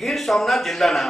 ગીર સોમનાથ જિલ્લાના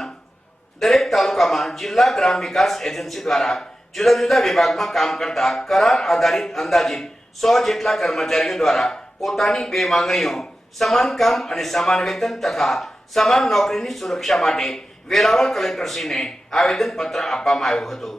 દરેક તાલુકામાં જિલ્લા ગ્રામ વિકાસ એજન્સી દ્વારા જુદા જુદા વિભાગમાં કામ કરતા કરાર આધારિત અંદાજિત સો જેટલા કર્મચારીઓ દ્વારા પોતાની બે માંગણીઓ, સમાન કામ અને સમાન વેતન તથા સમાન નોકરીની સુરક્ષા માટે વેરાવળ કલેક્ટરશ્રીને આવેદન પત્ર આપવામાં આવ્યું હતું.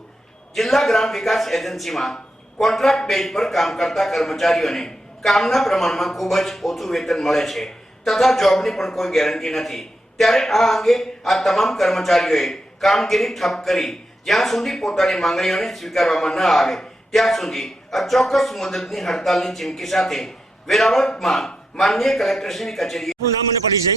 જિલ્લા ગ્રામ વિકાસ એજન્સીમાં કોન્ટ્રાક્ટ બેઝ પર કામ કરતા કર્મચારીઓને કામના પ્રમાણમાં ખૂબ જ ઓછું વેતન મળે છે તથા જોબની પણ કોઈ ગેરંટી નથી. ત્યારે આ અંગે આ તમામ કર્મચારીઓએ કામગીરી ઠપ કરી. જ્યાં સુધી પોતાની માંગણીઓને સ્વીકારવામાં ન આવે ત્યાં સુધી અચોક્કસ મુદતની હડતાલની ચીમકી સાથે વેરાવળમાં માનનીય કલેક્ટરશ્રીની કચેરી નામ અને પરિચય?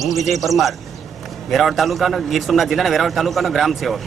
હું વિજય પરમાર વેરાવળ તાલુકાનો ગીર સોમનાથ જિલ્લાના વેરાવળ તાલુકાનો ગ્રામ સેવક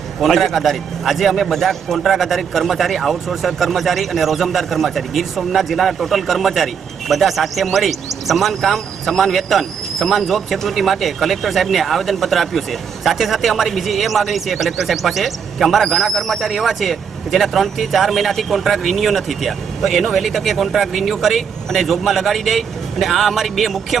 કોન્ટ્રાક્ટ આધારિત. આજે અમે બધા કોન્ટ્રાક્ટ આધારિત કર્મચારી આઉટસોર્સર કર્મચારી અને રોજમદાર કર્મચારી ગીર સોમનાથ જિલ્લાના ટોટલ કર્મચારી બધા સાથે મળી સમાન કામ સમાન વેતન સમાન જોબ સિક્યુરિટી માટે કલેક્ટર સાહેબને આવેદનપત્ર આપ્યું છે. સાથે સાથે અમારી બીજી એ માગણી છે કલેક્ટર સાહેબ પાસે કે અમારા ઘણા કર્મચારી એવા છે જેના ત્રણથી ચાર મહિનાથી કોન્ટ્રાક્ટ રિન્યુ નથી થયા. તો એનો વહેલી તકે કોન્ટ્રાક્ટ રિન્યુ કરી અને જોબમાં લગાડી દે અને આ અમારી બે મુખ્ય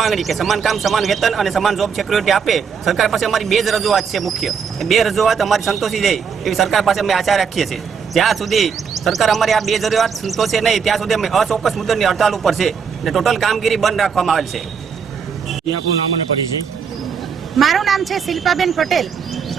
માંગણી કે સમાન કામ, સમાન વેતન અને સમાન જોબ સિક્યુરિટી આપે. સરકાર પાસે અમારી બે જ રજૂઆત છે મુખ્ય. બે રજૂઆત અમારી સંતોષી જાય એવી સરકાર પાસે અમે આશા રાખીએ છીએ. જ્યાં સુધી સરકાર અમારી આ બે રજૂઆત સંતોષે નહીં, ત્યાં સુધી અમે અચોક્કસ મુદ્દાની હડતાલ ઉપર છે. અને ટોટલ કામગીરી બંધ રાખવામાં આવેલ છે. આપણું નામ અને પરિચય. મારું નામ છે શિલ્પાબેન પટેલ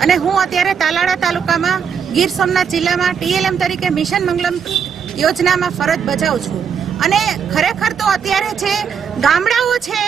અને હું અત્યારે તાલાળા તાલુકામાં ગીર સોમનાથ જિલ્લામાં ટીએલએમ તરીકે મિશન મંગલમ યોજનામાં ફરજ બજાવું છું. અને ખરેખર તો અત્યારે છે ગામડાઓ છે,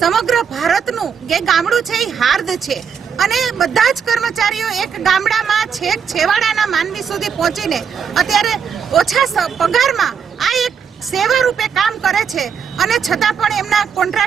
સમગ્ર ભારતનું જે ગામડું છે એ હાર્દ છે. અને બધા જ કર્મચારીઓ એક ગામડામાં છેક છેવાડાના માનવી સુધી પહોંચીને અત્યારે ઓછા પગારમાં આ એક સેવા રૂપે કામ કરે છે. અને છતાં પણ એમના કોન્ટ્રાક્ટ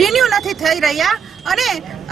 રિન્યુ નથી થઈ રહ્યા અને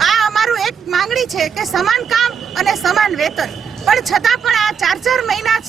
આ અમારું એક માંગણી છે કે સમાન કામ અને સમાન વેતન. પણ છતાં પણ આ ચાર ચાર મહિના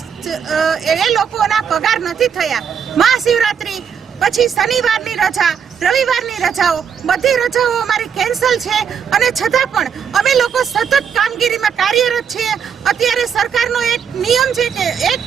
એ લોકોના પગાર નથી થયા. મહાશિવરાત્રી, પછી શનિવારની રજા, રવિવારની રજાઓ, બધી રજાઓ અમારી કેન્સલ છે અને છતાં પણ અમે લોકો સતત કામગીરીમાં કાર્યરત છીએ. અત્યારે સરકારનો એક નિયમ છે કે એક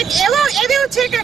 એક એવો, એવું છે કે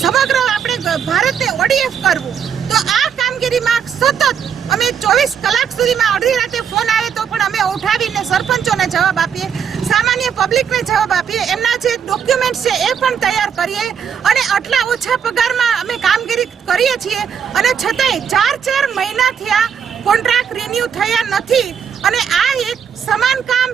સમગ્ર આપણે ભારતને ઓડીએફ કરવું. તો આ કામગીરીમાં સતત અમે ચોવીસ કલાક સુધીમાં અડધી રાતે ફોન આવે તો પણ અમે ઉઠાવીને સરપંચોને જવાબ આપીએ, સામાન્ય પબ્લિકને જવાબ આપીએ, એમના જે ડોક્યુમેન્ટ છે એ પણ તૈયાર કરીએ અને આટલા ઓછા પગારમાં અમે કામગીરી કરીએ છીએ અને છતાંય ચાર ચાર મહિનાથી આ કોન્ટ્રાક્ટ રિન્યુ થયા નથી અને આ એક સમાન કામ,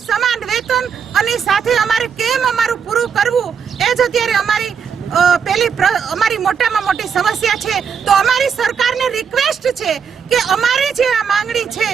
સમાન વેતન અને સાથે અમારે કેમ અમારું પૂરું કરવું એ જ અત્યારે અમારી પેલી અમારી મોટામાં મોટી સમસ્યા છે. તો અમારી સરકારને રિક્વેસ્ટ છે કે અમારી જે આ માંગણી છે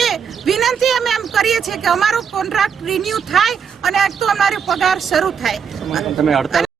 એ વિનંતી અમે એમ કરીએ છીએ કે અમારો કોન્ટ્રાક્ટ રિન્યુ થાય અને તો અમારો પગાર શરૂ થાય.